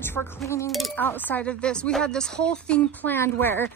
much for cleaning the outside of this. We had this whole thing planned where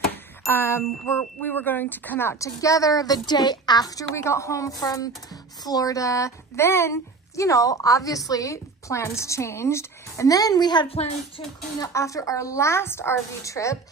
um, we're, we were going to come out together the day after we got home from Florida. Then, you know, obviously plans changed. And then we had plans to clean up after our last RV trip.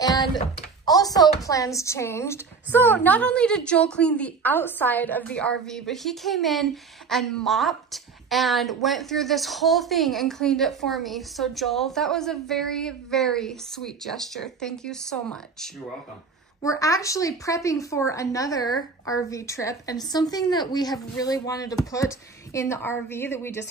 And also plans changed. So not only did Joel clean the outside of the RV, but he came in and mopped and went through this whole thing and cleaned it for me. So Joel, that was a very, very sweet gesture. Thank you so much. You're welcome. We're actually prepping for another RV trip and something that we have really wanted to put in the RV that we just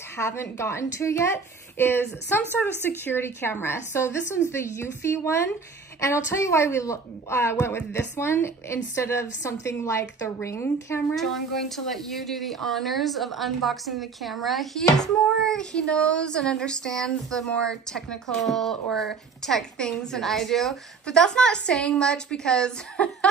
haven't gotten to yet is some sort of security camera. So this one's the Eufy one and I'll tell you why we uh, went with this one instead of something like the Ring camera. So I'm going to let you do the honors of unboxing the camera. He's more, he knows and understands the more technical or tech things yes. than I do. But that's not saying much because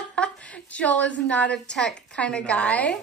Joel is not a tech kind of no. guy.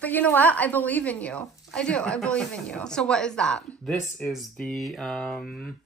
But you know what? I believe in you. I do. I believe in you. So what is that? This is the um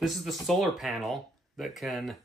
this is the solar panel that can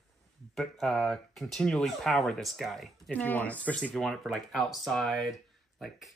uh, continually power this guy if nice. you want it, especially if you want it for like outside, like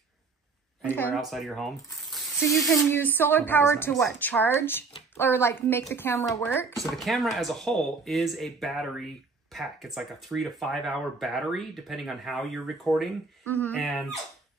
anywhere okay. outside of your home. So you can use solar oh, power nice. to what? Charge or like make the camera work? So the camera as a whole is a battery pack. It's like a three to five hour battery, depending on how you're recording. Mm -hmm. And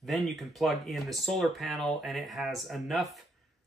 then you can plug in the solar panel and it has enough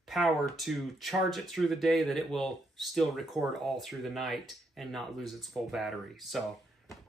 power to charge it through the day that it will still record all through the night and not lose its full battery. So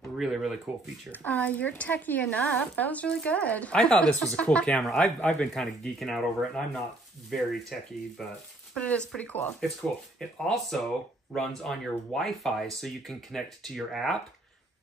really, really cool feature. Uh, you're techie enough. That was really good. I thought this was a cool camera. I've, I've been kind of geeking out over it, and I'm not very techie, but... But it is pretty cool. It's cool. It also runs on your Wi-Fi, so you can connect to your app.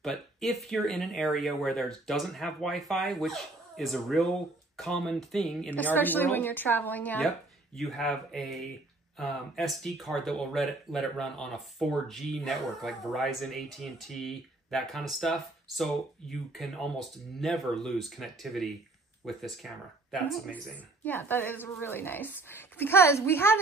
But if you're in an area where there doesn't have Wi-Fi, which is a real common thing in the Especially RV world. when you're traveling, yeah. Yep. You have a um, SD card that will let it, let it run on a 4G network like Verizon, AT&T, that kind of stuff. So you can almost never lose connectivity with this camera. That's nice. amazing. Yeah, that is really nice. Because we have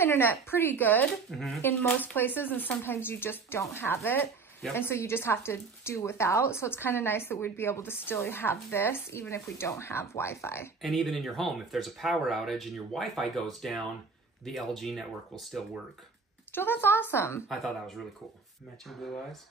internet pretty good mm -hmm. in most places and sometimes you just don't have it. Yep. And so you just have to do without. So it's kind of nice that we'd be able to still have this even if we don't have Wi-Fi. And even in your home, if there's a power outage and your Wi-Fi goes down, the LG network will still work. Joe, that's awesome. I thought that was really cool. Matching blue eyes?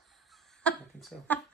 I think so.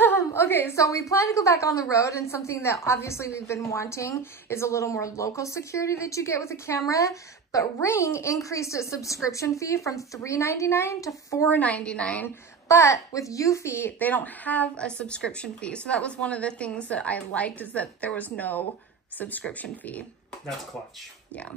um, okay, so we plan to go back on the road and something that obviously we've been wanting is a little more local security that you get with a camera. But Ring increased its subscription fee from $3.99 to $4.99. But with Eufy, they don't have a subscription fee. So that was one of the things that I liked is that there was no subscription fee. That's clutch. Yeah.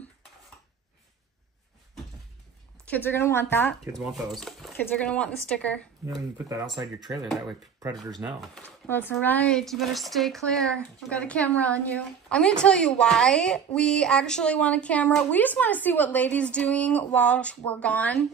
Kids are going to want that. Kids want those. Kids are going to want the sticker. You know, you put that outside your trailer. That way predators know. That's right. You better stay clear. That's I've got a camera on you. I'm going to tell you why we actually want a camera. We just want to see what Lady's doing while we're gone.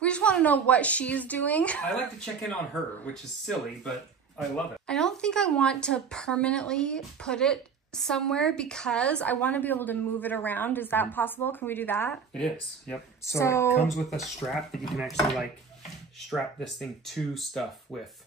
We just want to know what she's doing. I like to check in on her, which is silly, but I love it. I don't think I want to permanently put it somewhere because I want to be able to move it around. Is that mm-hmm. possible? Can we do that? It is. Yep. So, so, it comes with a strap that you can actually like strap this thing to stuff with.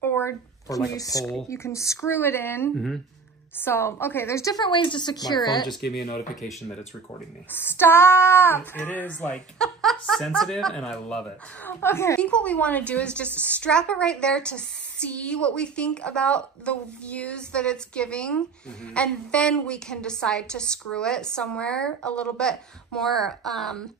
Or, or like you, a pole. You can screw it in. Mm -hmm. So, okay, there's different ways to secure My phone it. just gave me a notification that it's recording me. Stop! it, it is like sensitive and I love it. Okay, I think what we want to do is just strap it right there to see what we think about the views that it's giving. Mm -hmm. And then we can decide to screw it somewhere a little bit more um,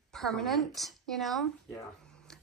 permanent, you know? Yeah.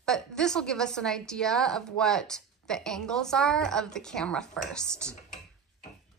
But this will give us an idea of what the angles are of the camera first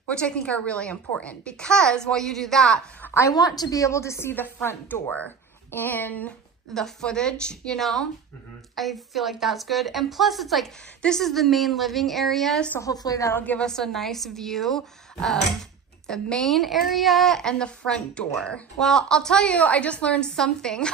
which I think are really important because while you do that, I want to be able to see the front door in the footage, you know? Mm -hmm. I feel like that's good. And plus it's like, this is the main living area. So hopefully that'll give us a nice view of the main area and the front door. Well, I'll tell you, I just learned something.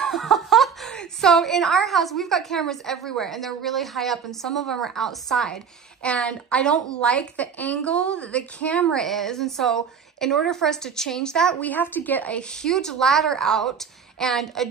so in our house, we've got cameras everywhere and they're really high up and some of them are outside. And I don't like the angle that the camera is. And so in order for us to change that, we have to get a huge ladder out and uh,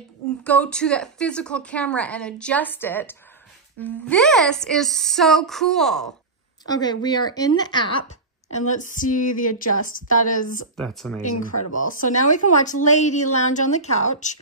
go to that physical camera and adjust it. This is so cool. Okay, we are in the app and let's see the adjust. That is That's amazing. incredible. So now we can watch Lady lounge on the couch.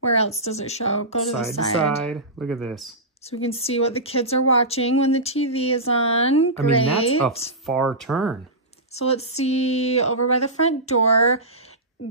Where else does it show? Go to Side the to side. side. Look at this. So we can see what the kids are watching when the TV is on. I mean, that's a far turn. So let's see over by the front door.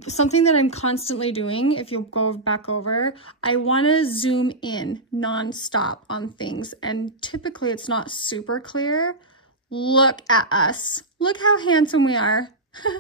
Something that I'm constantly doing, if you'll go back over, I want to zoom in nonstop on things. And typically it's not super clear. Look at us. Look how handsome we are.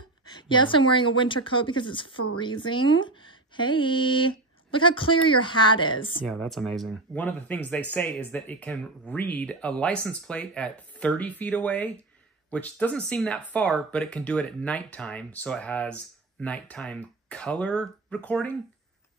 yes, I'm wearing a winter coat because it's freezing. Hey, look how clear your hat is. Yeah, that's amazing. One of the things they say is that it can read a license plate at 30 feet away, which doesn't seem that far, but it can do it at nighttime. So it has nighttime color recording.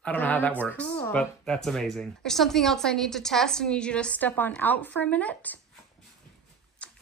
I don't know how that works, cool. but that's amazing. There's something else I need to test. I need you to step on out for a minute.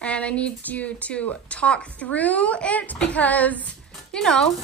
And I need you to talk through it because, you know,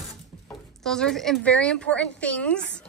those are very important things.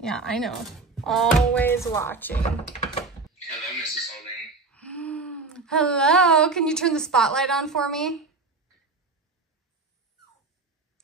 Yeah, I know. Always watching. Hello, Mrs. Hoellein. Hello, can you turn the spotlight on for me?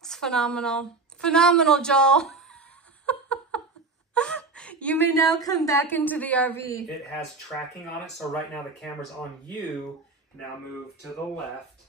It's phenomenal. Phenomenal, Joel. you may now come back into the RV. It has tracking on it, so right now the camera's on you. Now move to the left,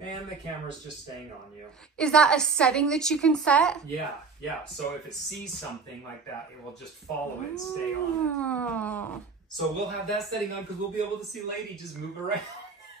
and the camera's just staying on you. Is that a setting that you can set? Yeah, yeah. So if it sees something like that, it will just follow it and stay on. Oh. So we'll have that setting on because we'll be able to see Lady just move around.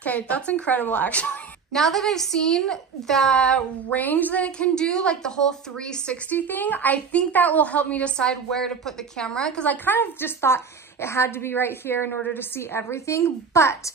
Okay, that's incredible actually. Now that I've seen the range that it can do, like the whole 360 thing, I think that will help me decide where to put the camera because I kind of just thought it had to be right here in order to see everything. But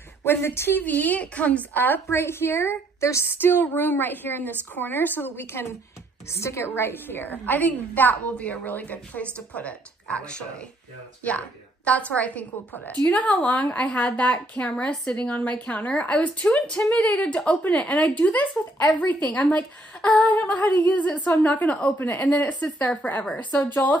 when the TV comes up right here, there's still room right here in this corner so that we can stick it right here. I think that will be a really good place to put it, actually. Yeah, that's a Yeah, great idea. that's where I think we'll put it. Do you know how long I had that camera sitting on my counter? I was too intimidated to open it. And I do this with everything. I'm like, oh, I don't know how to use it, so I'm not going to open it. And then it sits there forever. So Joel,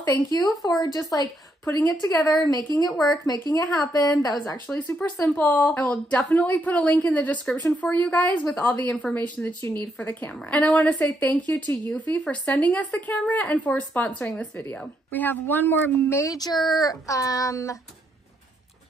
thank you for just like putting it together, making it work, making it happen. That was actually super simple. I will definitely put a link in the description for you guys with all the information that you need for the camera. And I want to say thank you to Eufy for sending us the camera and for sponsoring this video. We have one more major, um,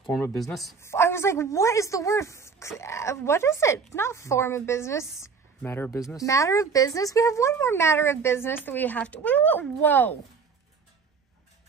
Form of business, I was like, what is the word? What is it? Not form of business. matter of business. Matter of business. We have one more matter of business that we have to. Whoa, whoa.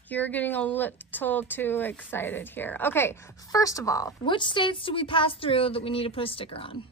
You're getting a little too excited here. Okay, first of all, which states do we pass through that we need to put a sticker on?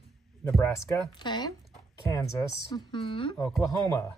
Nebraska, Okay. Kansas, Mm-hmm. Oklahoma,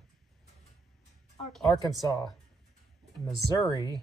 Arkansas, Missouri,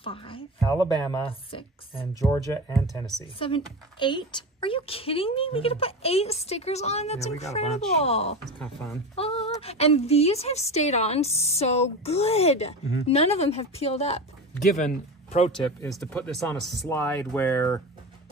Five, Alabama, six, and Georgia and Tennessee. seven, eight. Are you kidding me? We get to put eight stickers on? That's Yeah, we got a bunch. incredible. It's kind of fun. Ah, and these have stayed on so good. Mm-hmm. None of them have peeled up. Given pro tip is to put this on a slide where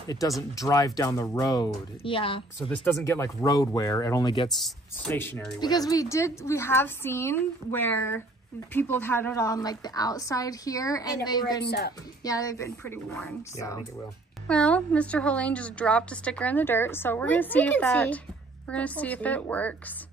it doesn't drive down the road. Yeah. So this doesn't get like road wear. It only gets stationary wear. Because we did, we have seen where people have had it on like the outside here and, And they've been, up. yeah, they've been pretty worn. So. yeah, I think it will. Well, Mr. Hoellein just dropped a sticker in the dirt, so we're gonna see if that, see. we're gonna see if see. it works.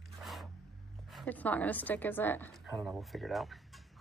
It's not gonna stick, is it? I don't know. We'll figure it out.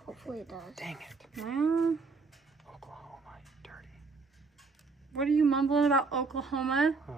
Hopefully it does. Dang it. Well, Oklahoma, you dirty. what are you mumbling about Oklahoma? Uh,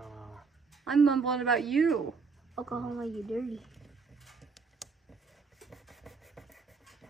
I'm mumbling about you. Oklahoma, you dirty.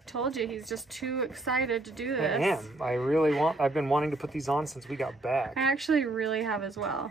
Told you, he's just too excited to do this. I this. am. I really want. I've been wanting to put these on since we got back. I actually really have as well.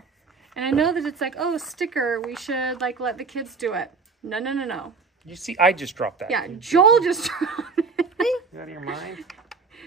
And I know that it's like, oh, sticker, we should like let the kids do it. No, no, no, no. You see, I just dropped that. Yeah, Joel just dropped You out of your mind?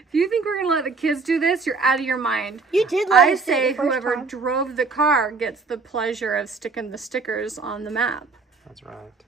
If you think we're gonna let the kids do this, you're out of your mind. You did let I us say the whoever time. drove the car gets the pleasure of sticking the stickers on the map. That's right.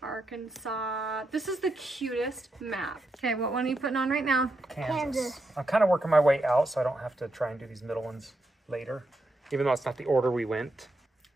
Arkansas. This is the cutest map. Okay, what one are you putting on right now? Kansas. I'm kind of working my way out, so I don't have to try and do these middle ones later. Even though it's not the order we went.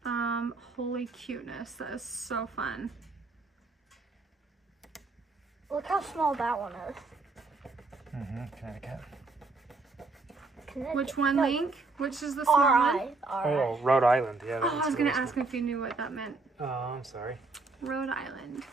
Um, holy cuteness. That is so fun. Look how small that one is. Mm-hmm. Connecticut. Connecticut. Which one, No, Link? Which is the small one? R.I. R.I. Oh, Rhode Island. Yeah. that Oh, I was gonna ask him if you knew what that meant. Oh, I'm sorry. Rhode Island.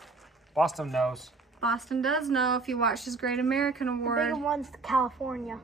Boston knows. Boston does know if you watched his Great American The Award. bigger one's California.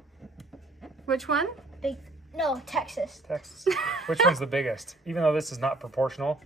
Which one? Big. No, Texas. Texas. Which one's the biggest? Even though this is not proportional,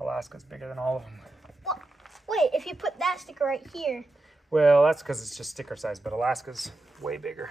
Alaska's bigger than all of them. Well, wait, if you put that sticker right here, Well, that's because it's just sticker size, but Alaska's way bigger.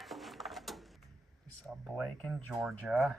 We saw Blake in Georgia.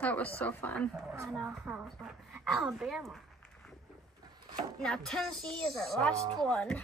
That was so fun. I know how. Alabama. Now Tennessee is our last one.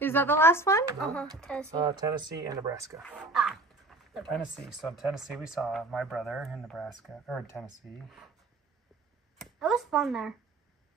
Is that the last one? Uh huh. Tennessee. Uh, Tennessee and Nebraska. ah. Tennessee. So in Tennessee, we saw my brother in Nebraska, or in Tennessee. That was fun there.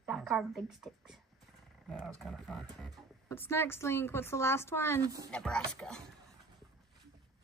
Got carved big sticks. Yeah, that was kind of fun. What's next, Link? What's the last one? Nebraska.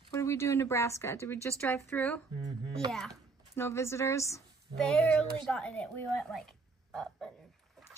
What did we do in Nebraska? Did we just drive through? Mm-hmm. Yeah. No visitors? Barely got in it. We went like up and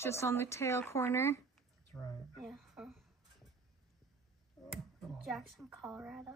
Just on the tail corner? That's right. yeah. huh. Jackson, Colorado.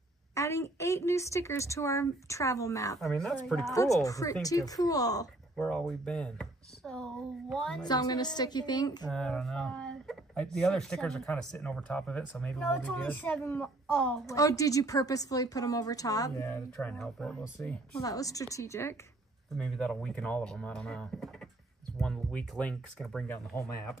Adding eight new stickers to our travel map. I mean, that's So, pretty yeah. cool. That's pretty cool. Where all we've been. So one. So I'm gonna stick, you think? four, I don't know. five. I, the other Six, stickers are kind of sitting over top of it, so maybe No, we'll it's be only good. seven. Oh wait. Oh, did you purposefully put them over top? Yeah, to try and help it. We'll see. Well, that was strategic. But maybe that'll weaken all of them. I don't know. This one weak link is going to bring down the whole map.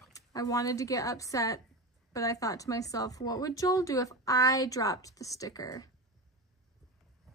I wanted to get upset, but I thought to myself, what would Joel do if I dropped the sticker?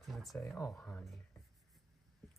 He would say, "Oh, honey,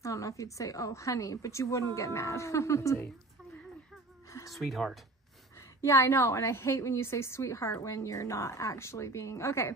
I don't know if you'd say, oh, honey, but you wouldn't get mad. that's a sweetheart." yeah, I know. And I hate when you say sweetheart when you're not actually being. Okay.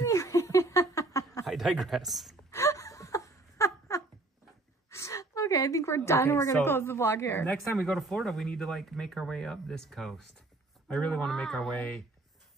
Anyway. I digress. okay, I think we're done. Okay, we're going to so close the vlog here. Next time we go to Florida, we need to like make our way up this coast. I really want to make our way.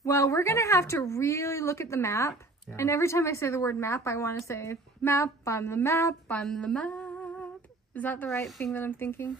Well, we're going to have to really look at the map. Yeah. And every time I say the word map, I want to say map, I'm the map, I'm the map. Is that the right thing that I'm thinking?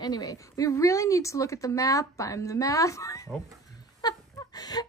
Anyway, we really need to look at the map, I'm the map, Oh,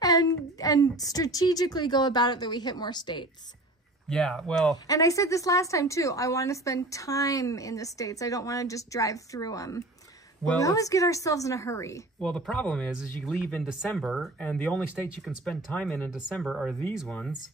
and and strategically go about it that we hit more states. yeah. Well, And I said this last time too. I want to spend time in the states. I don't want to just drive through them. Well, we always get ourselves in a hurry. well. The problem is, is you leave in December, and the only states you can spend time in in December are these ones,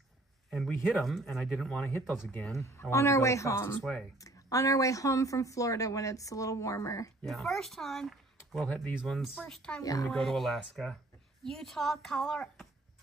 and we hit them, and I didn't want to hit those again. I On our go way the home. Way. On our way home from Florida when it's a little warmer. Yeah, First time. we'll hit these ones First time Yeah. when we we go to Alaska. Utah, Colorado.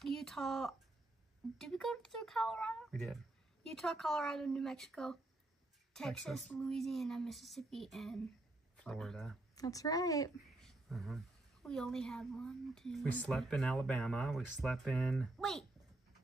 Utah. Did we go through Colorado? We did. Utah, Colorado, New Mexico, Texas, Texas. Louisiana, Mississippi, and Florida. That's right. we only had one, two. We slept in Alabama. We slept in Wait,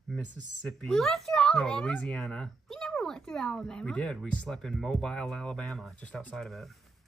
Mississippi. we went through Alabama. no, Louisiana. we never went through Alabama. We did. We slept in Mobile, Alabama, just outside of it.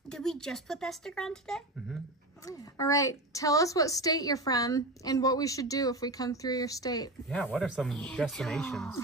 Did we just put that sticker on today? hmm All right. Tell us what state you're from and what we should do if we come through your state. Yeah. What are some destinations?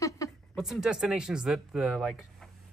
What's some destinations that the like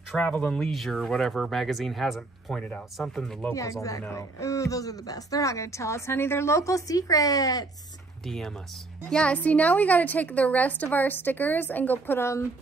Travel and Leisure or whatever magazine hasn't pointed out? Something the locals Yeah, only exactly. know. Ooh, those are the best. They're not going to tell us, honey. They're local secrets. DM us. Yeah, see, now we got to take the rest of our stickers and go put them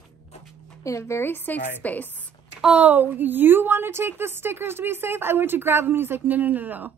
in a very safe Right. space. Oh, you want to take the stickers to be safe? I went to grab him and he's like, no, no, no, no.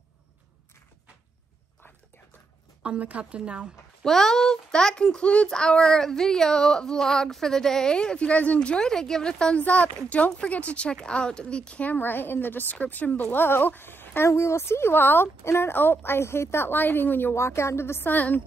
I'm the captain. I'm the captain now. Well, that concludes our video vlog for the day. If you guys enjoyed it, give it a thumbs up. Don't forget to check out the camera in the description below. And we will see you all in an, oh, I hate that lighting when you walk out into the sun.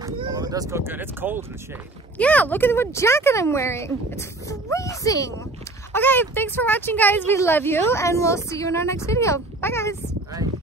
Although it does feel good. It's cold in the shade. Yeah, look at what jacket I'm wearing. It's freezing. Okay, thanks for watching, guys. We love you, and we'll see you in our next video. Bye, guys. Right.